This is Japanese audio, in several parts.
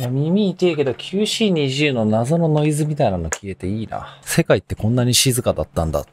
耳痛いけど QC20 の謎のノイズみたいなの消えていいな。世界ってこんなに静かだったんだって。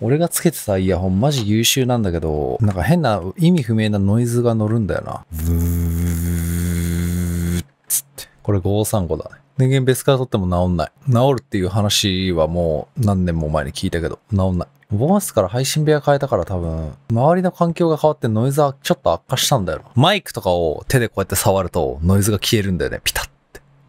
俺がつけてたイヤホンマジ優秀なんだけど、なんか変な意味不明なノイズが乗るんだよな。ブーっつって。これ535だね。電源別から取っても治んない。治るっていう話はもう何年も前に聞いたけど、治んない。ボースから配信部屋変えたから多分、周りの環境が変わってノイズはちょっと悪化したんだよな。マイクとかを手でこうやって触るとノイズが消えるんだよね。ピタって。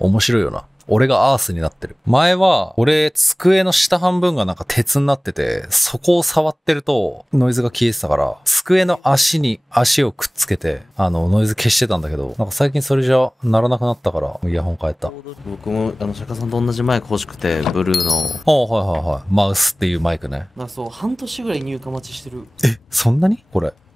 面白いよな。俺がアースになってる。前は、俺、机の下半分がなんか鉄になってて、そこを触ってると、ノイズが消えてたから、机の足に足をくっつけて、あの、ノイズ消してたんだけど、なんか最近それじゃならなくなったから、イヤホン変えた。僕もあの釈迦さんと同じマイク欲しくてブルーのああ、はいはいはい。マウスっていうマイクね。まあそう半年ぐらい入荷待ちしてるえ、そんなに？これ。う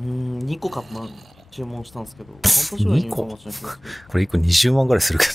ーん2個買った注文したんですけど 半年ぐらい入荷待ちの人ですこれ1個20万ぐらいするけど。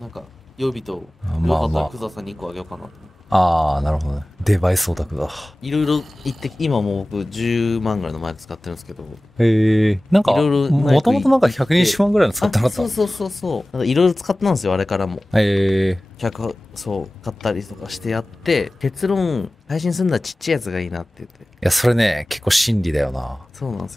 なんか曜日とまあまあクザさんに1個あげようかなああ、なるほどね。デバイスオタクだ。いろいろ言って今もう僕10万ぐらいのマイク使ってるんですけどへえ。なんか、いろいろもともとなんか120万ぐらいの使ってなかったあそうそうそうそういろいろ使ったんですよあれからもへえ。100そう買ったりとかしてやって結論配信するのはちっちゃいやつがいいなって言っていや、それね、結構真理だよな。そうなんです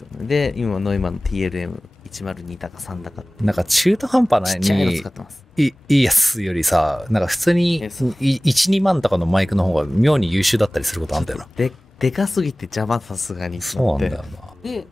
よねで今の今の TLM102 だか3だかってなんか中途半端なちっちゃい使ってますいいいやつよりさ、なんか普通にいえそう1、2万とかのマイクの方が妙に優秀だったりすることあんだよな。ででかすぎて邪魔さすがにそうなんだよな。で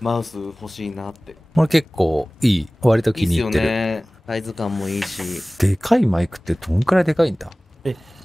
マウス欲しいなってこれ結構いい。割と気に入ってる。ねサイズ感もいいし。でかいマイクってどんくらいでかいんだ？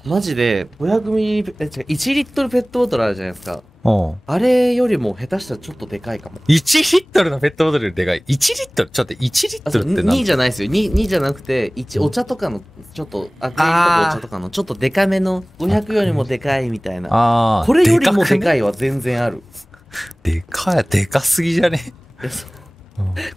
マジで500ミリえ違う1リットルペットボトルあるじゃないですか。うん。あれよりも下手したらちょっとでかいかも。1リットルのペットボトルよりでかい。1リットル？ちょっと待って、1リットルって何2じゃないですよ。2, 2じゃなくて1お茶とかのちょっとアクリルとあーかお茶とかのちょっとでかめの500よりもでかいみたいな。ああ。これよりもでい。かいは全然ある。でかい、でかすぎじゃね？いやそうん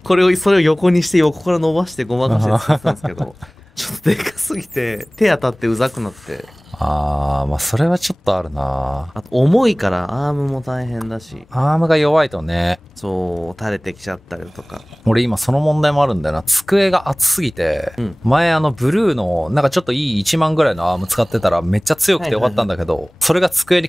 これをそれを横にして横から伸ばしてごまかして使ってたんですけど ちょっとでかすぎて手当たってうざくなって。ああ、まあそれはちょっとあるな。あと重いからアームも大変だし。アームが弱いとね、そう垂れてきちゃったりとか。俺今その問題もあるんだよな。机が熱すぎて、うん。前あのブルーの、なんかちょっといい1万ぐらいのアーム使ってたらめっちゃ強くてよかったんだけど、それが机に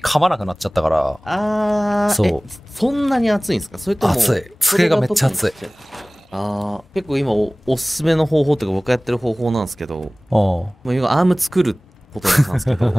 噛まなくなっちゃったから、あーそう。えそんなに熱いんですか？それとも熱い。机がめっちゃ熱いあー結構今おおすすめの方法っていうか僕がやってる方法なんですけどうん。もう今アーム作ることになんですけど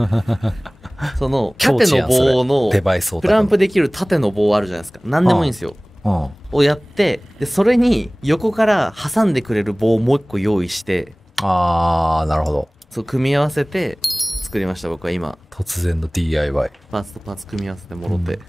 その境縦の棒のデバイスを。プランプできる縦の棒あるじゃないですか何でもいいんですようん。をやってでそれに横から挟んでくれる棒をもう一個用意してあー、なるほど。そう組み合わせて作りました僕は今突然の DIY。パーツとパーツ組み合わせてもろて、うんはい、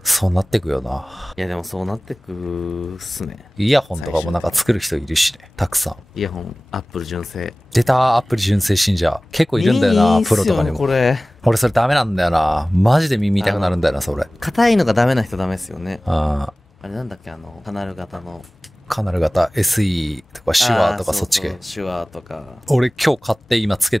そうなってくよな。いやでもそうなってくっすねイヤホンとかもなんか作る人いるしね。たくさん。イヤホンアップル純正出たアップル純正信者。結構いるんだよな、いいプロとかにも。これ俺それダメなんだよな。マジで耳痛くなるんだよな、それ。硬いのがダメな人ダメですよねああれなんだっけあのカナル型のカナル型 SE とかシュワーとかそっち系。うう。シュワーとか。俺今日買って今つけ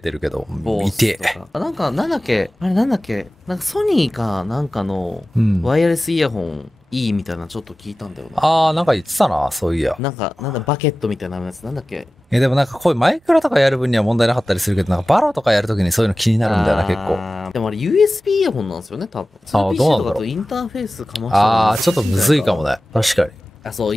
てるけど、見て。なんかなんだっけ？あれなんだっけ？なんかソニーかなんかのうん。ワイヤレスイヤホンいいみたいなのちょっと聞いたんだよな。あー、なんか言ってたな、そういや。なんかなんだバケットみたいなやつ。なんだっけ？え、でもなんかこういうマイクラとかやる分には問題なかったりするけど、なんかバロとかやるときにそういうの気になるんだよな、結構。構でもあれ USB イヤホンなんですよね多分。あー 2PC どうなんだろう。とかとインターフェースかましてあー、ちょっとむずいかもね。確かに。あそう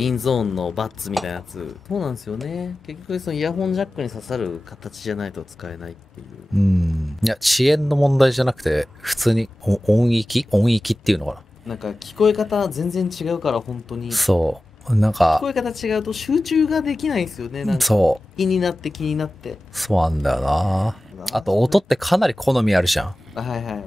インゾーンのバッツみたいなやつそうなんですよね結局そのイヤホンジャックに刺さる形じゃないと使えないっていううん。いや、遅延の問題じゃなくて、普通にお音域？音域っていうのかな？んか聞こえ方全然違うから本当にな。聞そう。なんかこ、え方違うと集中ができないんですよねなんかそう。気になって気になってそうなんだよな。あと、音ってかなり好みあるじゃん。あはいはい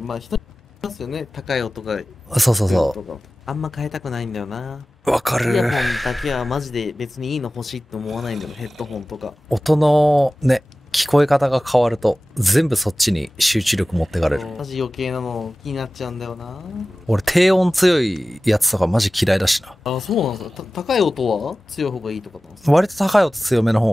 まあ人ますよね高い音がそうそうそとかあんま変えたくないんだよなう。わかるイヤホン。だけはマジで別にいいの欲しいって思わないんだよヘッドホンとか音のね、聞こえ方が変わると、全部そっちに集中力持ってかれる。マジ余計なの気になっちゃうんだよな俺、低音強いやつとかマジ嫌いだしな。あそうなんですかた高い音は強い方がいいとかなんですか？割と高い音強めの方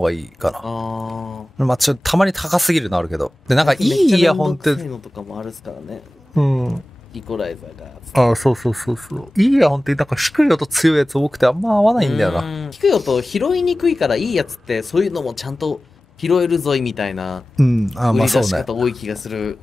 がいいかな。あまあ、ちょっとたまに高すぎるのあるけど。で、なんあかいいイヤホンってめちゃめちゃめんどくさい、のとかもあるっすからねうん。イコライザーがあそうそうそうそう。いいイヤホンってなんか低い音強いやつ多くてあんま合わないんだよな。うん低い音拾いにくいからいいやつってそういうのもちゃんと拾えるぞいみたいなうん、あ、売まあそうね。多い気がする。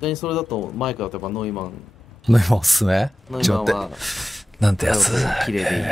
本当にそれだとマイクだとやっぱノイマン。今おすすめノイマンは。なんてやつ綺麗でいい。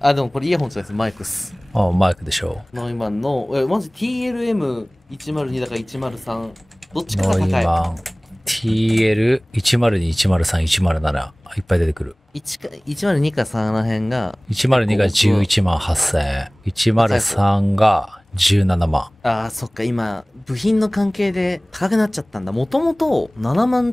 あ、でもこれイヤホンじゃないです。マイクっす。あ、マイクでしょ。ノイマンの、え、マジ TLM102 だから103。どっちかが高い。ノイマン TL102、103、107。いっぱい出てくる。1か102か3ら辺が、102が11万8000円。103が17万。ああ、そっか、今、部品の関係で高くなっちゃったんだ。もともと7万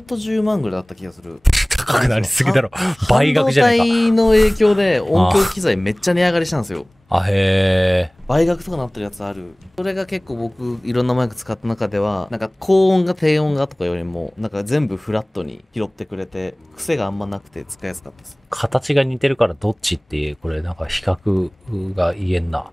と10万ぐらいだった気がする。高くなりすぎだろ。倍額じゃねえか。半導体の影響で音響機材めっちゃ値上がりしたんですよ。あ、へえ。倍額とかなってるやつある。それが結構僕、いろんなマイク使った中では、なんか高音が低音がとかよりも、なんか全部フラットに拾ってくれて、癖があんまなくて使いやすかったです。形が似てるからどっちっていう、これなんか比較が言えんな。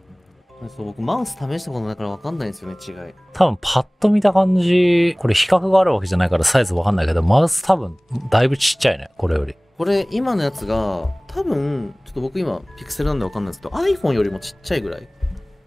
そう僕、マウス試したことないから分かんないんですよね、違い。多分パッと見た感じ、これ比較があるわけじゃないからサイズわかんないけど、マウス多分だいぶちっちゃいね、これより。これ、今のやつが、多分、ちょっと僕今、ピクセルなんで分かんないですけど、iPhone よりもちっちゃいぐらい。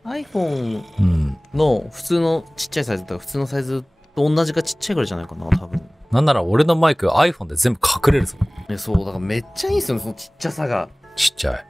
iPhone うん。の普通のちっちゃいサイズとか、普通のサイズと同じかちっちゃいぐらいじゃないかな、多分。なんなら俺のマイク iPhone で全部隠れるぞ。ね、そう、だからめっちゃいいんですよね、そのちっちゃさが。ちっちゃい。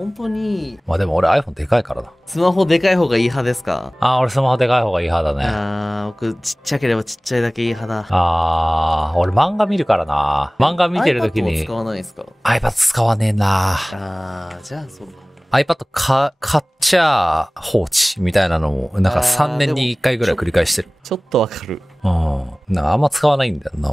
本当に、まあでも俺 iPhone でかいからな。スマホでかい方がいい派ですか？あー、俺スマホでかい方がいい派だね。あー、僕、ちっちゃければちっちゃいだけいい派だ。あー、俺漫画見るからな。漫画見てるときに使わないですか？iPad 使わねえな。あー、じゃあそうか。iPad か、買っちゃ放置みたいなのも、なんかあー3年に1回ぐらい繰り返してる。ちょっとわかる。うん。なんかあんま使わないんだよな、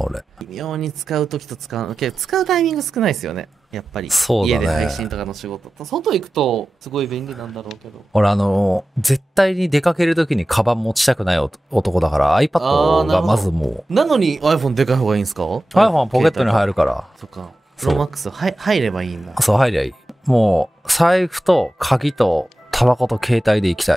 俺。微妙に使うときと使う、けど使うタイミング少ないですよね。やっぱり。そうだね家で配信とかの仕事。外行くと、すごい便利なんだろうけど。俺あの、絶対に出かけるときにカバン持ちたくない男だから iPad がまずもう、なのに iPhone でかい方がいいんですか？iPhone はポケットに入る。るから、そっか。プロマックスはい入ればいいんだ。そう入りゃいい。もう、財布と鍵とタバコと携帯で行きた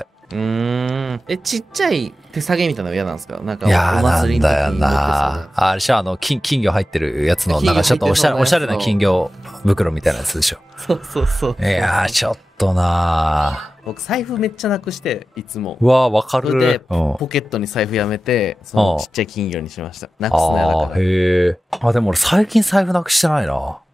い。うーん。え、ちっちゃい手下げみたいなの嫌なんですか？なんかいやなんだよな。あれでしょ、あの、金、金魚入ってるやつの、なんかちょっとおしゃれ、おしゃれな金魚袋みたいなやつでしょ？そうそうそう。いやー、ちょっとな僕財布めっちゃなくして、いつもー。う。わー、わかる。うん。ポケットに財布やめて、そのちっちゃい金魚にしました。なくすの嫌だああ、から。へえ。あ、でも俺最近財布なくしてないな。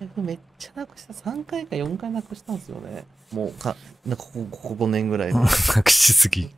財布めっちゃなくした。3回か4回なくしたんですよね。もうか、なここ、ここ5年ぐらいで。なくしすぎ。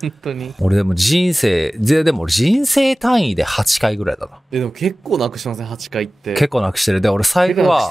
本当に。俺でも人生、ででも俺人生単位で8回ぐらいだな。え、でも結構なくしてません、8回って。結構なくしてる。で、俺財布は。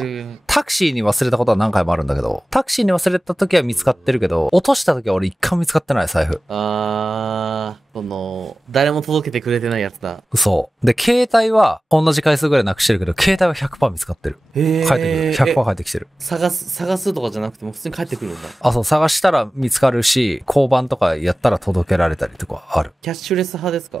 タクシーに忘れたことは何回もあるんだけど、タクシーに忘れた時は見つかってるけど、落とした時は俺一回も見つかってない財布。あー、その、誰も届けてくれてないやつだ。そう。で、携帯は同じ回数ぐらいなくしてるけど、携帯は100%見つかってる。へ帰ってくる。100%帰ってきてる。探す、探すとかじゃなくても普通に帰ってくるんだ。あ、そう、探したら見つかるし、交番とかやったら届けられたりとかある。キャッシュレス派ですか？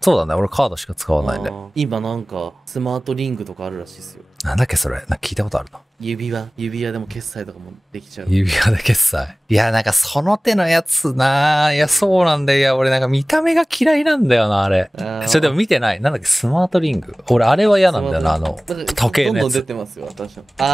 そうだね。俺カードしか使わないであ。ー今なんか、スマートリングとかあるらしいですよ。なんだっけそれ？なんか聞いたことあるな。指輪、指輪でも決済とかもできちゃう。指輪で決済。いや、なんかその手のやつな。いや、そうなんだよ。いや、俺なんか見た目が嫌いなんだよな、あれ。あーそれでも見てない？なんだっけ、スマートリング？俺、あれは嫌なんだよな、あの、時計のやどんどん出つ。てますよ、私は。あ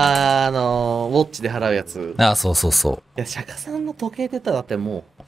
ー、あのー、ウォッチで払うやつ。いあ、そうそうそや、釈迦さんの時計出たらだってもう、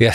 う。いや、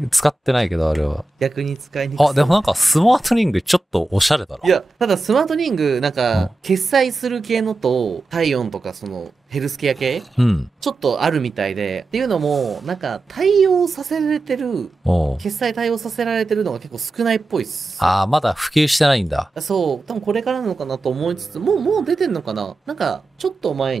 使ってないけど、あれは。逆に使いにくあ、でもなんかスマートリングちょっとおしゃれだな。いや、ただスマートリング、なんうんか、決済する系のと、体温とか、その、ヘルスケア系うん。ちょっとあるみたいで、っていうのも、なんか、対応させられてる、決済対応させられてるのが結構少ないっぽいっす。あー、まだ普及してないんだ。そう、多分これからなのかなと思いつつ、もう、もう出てんのかな？なんか、ちょっと前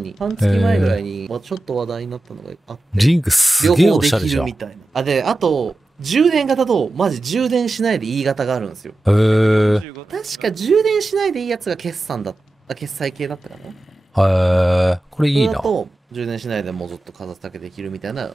に、半月前ぐらいに、まあちょっと話題になったのがあって。リングすげえおしゃれじゃん。へみたいな。あ、で、あと、充電型と、マジ充電しないでいい型があるんですよ。ー。確か充電しないでいいやつが決算だった、決済系だったかなへー。これいいな。と、充電しないでもうずっとかざすだけできるみたいな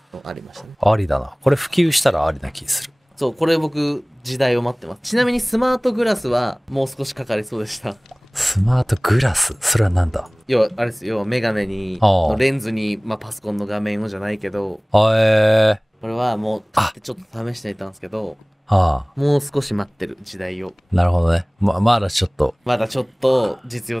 のありましたね。ありだな。これ普及したらありな気する。そう、これ僕、時代を待ってます。ちなみにスマートグラスは、もう少しかかりそうでした。スマートグラス？それはなんだ？要は、あれですよ、要はメガネに、のレンズに、まあ、パソコンの画面をじゃないけど、あえー。これはもう、買ってちょっと試してみたんですけど、ああ、もう少し待ってる時代を。なるほどね。ま、まだちょっと、まだちょっと実用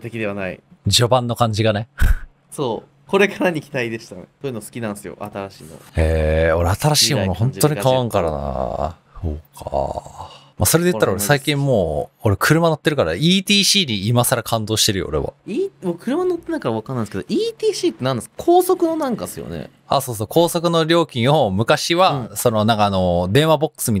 的ではない。序盤の感じがね。そう。これからに期待でしたね。そういうの好きなんですよ、新しいの。へえ、俺新しいもの本当に買わんからな。そうか。まあ、それで言ったら俺最近もう、俺車乗ってるから ETC に今更感動してるよ、俺は。いもう車乗ってないから分かんないですけど ETC って何ですか？高速のなんかっすよねあ、そうそう、高速の料金を昔は、うそのなんかあの、電話ボックスみ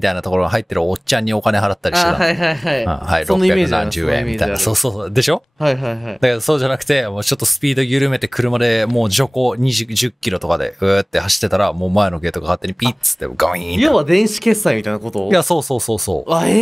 たいなところが入ってるおっちゃんにお金払ったりしてた。あはいはいはい、うんはい、そのイメージある6何十円みたいな。そうそうそう。でしょ？はいはいはいだけどそうじゃなくて、もうちょっとスピード緩めて車でもう徐行20 10キロとかでうーって走ってたら、もう前のゲートが勝手にピッつってガイーン要は電子決済みたいなこと？をいや、そうそうそうそう。あえ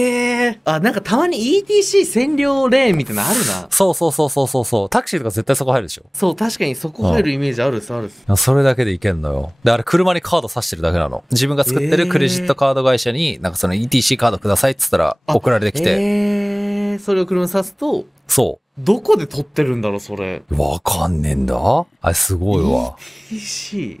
えあなんかたまに ETC 占領レーンみたいなのあるなそうそうそうそうそうそう。タクシーとか絶対そこ入るでしょ。そう確かにそこ入るイメージあるっすあるっすそれだけでいけんのよ。で、あれ車にカード挿してるだけなの。自分が作ってるクレジットカード会社に、なんかその ETC カードくださいっつったらあ送られてきて、ええそれを車に刺すとそどこで撮ってるんだろうそれう。わかんねえんだ。あれすごいわ。ETC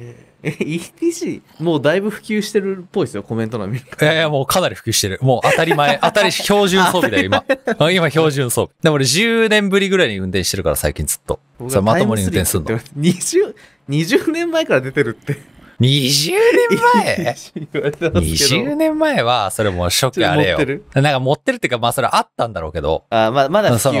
ええ ETC もうだいぶ普及してるっぽいですよコメント欄見るいやいや、もうかなり普及してる。もう当たり前、当たり標準装備だよ、今。あ今標準装備。でも俺10年ぶりぐらいに運転してるから、最近ずっと。それまともに運転すんの。20, 20年前から出てるって20年前？言われてますけど ?20 年前は、それもう初期あれよ。なんか持ってるっていうか、まあそれあったんだろうけど、あままだ普及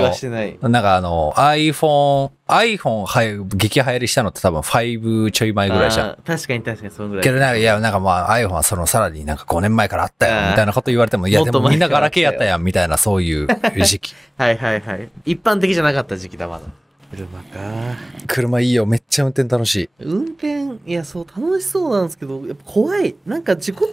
はしてない。なんかあの、iPhone、iPhone はや激流行りしたのって多分5ちょい前ぐらいじゃん。確かに確かにそのぐらい。けどなんか、いや、なんかまあ iPhone はそのさらになんか5年前からあったよ、みたいなこと言われても、いや、でもみんなガラケーやったやん、みたいなそういう時期。はいはいはい。一般的じゃなかった時期だまだ車か。車いいよ、めっちゃ運転楽しい。運転いやそう楽しそうなんですけどやっぱ怖い。なんか事故っ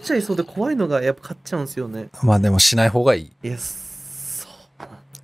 ちゃいそうで怖いのがやっぱ買っちゃうんですよね。まあでもしない方がいい。いや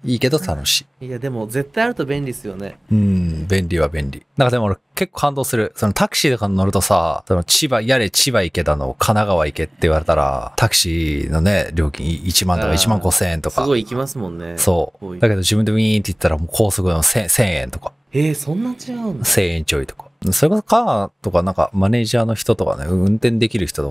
いいけど楽しい。いやでも絶対あると便利ですよねうん、便利は便利。なんかでも俺結構感動する。そのタクシーとかに乗るとさ、その千葉、やれ千葉行けだの、神奈川行けって言われたら、タクシーのね、料金1万とかあー1万5千円とか。すごい行きますもんねそう。だけど自分でウィーンって言ったらもう高速の 1000, 1000円とか、えー、そんな違うんだ。1000円ちょいとか。それこそカーとかなんかマネージャーの人とかね、運転できる人と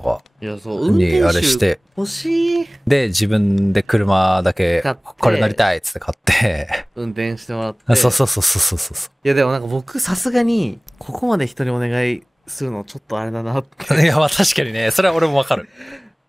か。いやそう運にあれして、欲しい。で、自分で車だけこれ乗りたいっつって買って、運転してもらって。そうそうそうそうそうそう。いやでもなんか僕さすがにここまで人にお願いするのちょっとあれだなって。いや、まあ確かにね、それは俺もわかる。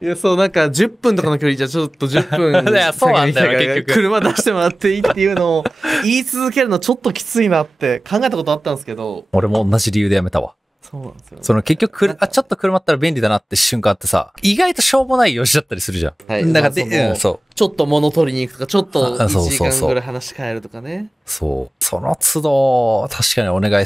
いやそうなんか10分とかの距離じゃちょっと10分 いやそうなんだよ 結局車出してもらっていいっていうのを言い続けるのちょっときついなって考えたことあったんですけど俺も同じ理由でやめたわ。そうなんですよその結局くる、あ、ちょっと車あったら便利だなって瞬間ってさ、意外としょうもない用事だったりするじゃん。はいだからで、まあそのうん、そう。ちょっと物取りに行くとかちょっとあ1時間ぐらい話し変えるとかねそう。その都度、確かにお願い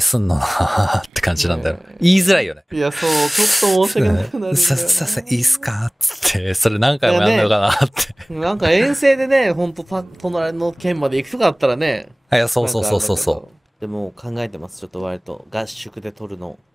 すんのなって感じなんだよ。うん言いづらいよね。いやそうちょっと申し訳なくなるんだよなさ、さ、さ、いいっすかっつって、それ何回もやんのよかなって。なんか遠征でねほんとた隣の県まで行くとかあったらねいや、そうそうそうそうそなんかあれだけどでも考えてますちょっと割と合宿で撮るのう。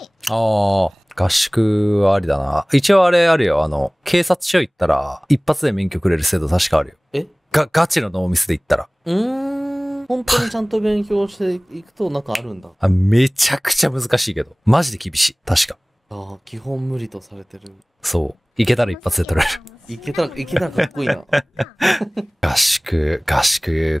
ああ、合宿はありだな。一応あれあるよ。あの、警察署行ったら、一発で免許くれる制度確かあるよ。え？が、ガチのノーミスで行ったら。うーん本当にちゃんと勉強していくとなんかあるんだあめちゃくちゃ難しいけど。マジで厳しい。確か。ああ基本無理とされてるそう。行けたら一発で取れる。いけたらいけたらかっこいいな 合宿、合宿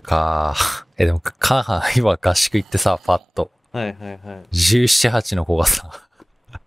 か。え、でも、カンハン、今合宿行ってさ、パッと。はいはいはい17、8の子がさ、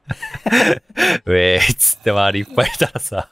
ウェーイっつって周りいっぱいいたらさ、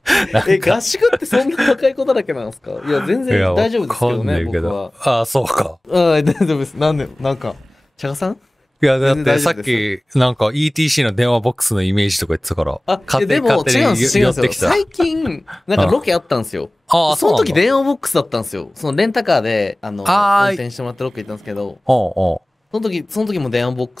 え合宿ってそんな若い子だらけなんですか？いや全然大丈夫ですけどねけど。ああ、そうか。ああ大丈夫ですなんでなんかチャガさん？いや、だってさっき、なんか ETC の電話ボックスのイメージとか言ってたから、あ勝手に勝手に違うんです違うんですよ。寄ってきた。最近なんかロケあったんですよ。ああ、その時電話ボックスだったんですよ。そのレンタカーであの運転してもらってロケ行ったんですけどおうおその時その時も電話ボック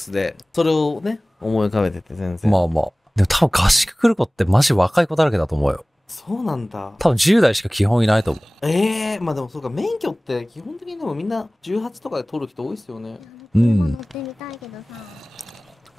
スでそれをね思い浮かべてて全う然まあまあ。でも多分合宿来る子ってマジ若い子だらけだと思うよ。そうなんだ多分10代しか基本いないと思う。ええまあでもそうか免許って基本的にでもみんな18とかで取る人多いですよねうん車乗ってみたいけどさ、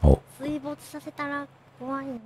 お水没させたら怖いの。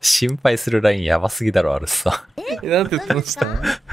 心配するラインやばすぎだろ、あれさ。えなんて言ってました？い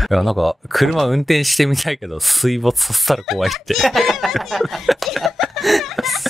や、なんか、車運転してみたいけど、水没させたら怖いって。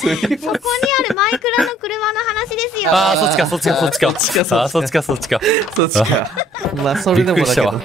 そこにあるマイクラの車の話ですよ。ああ、そっちか、そっちか、そっちか。そっちかそっちかそっちか、そっちか。そっちかまあそれでもだけど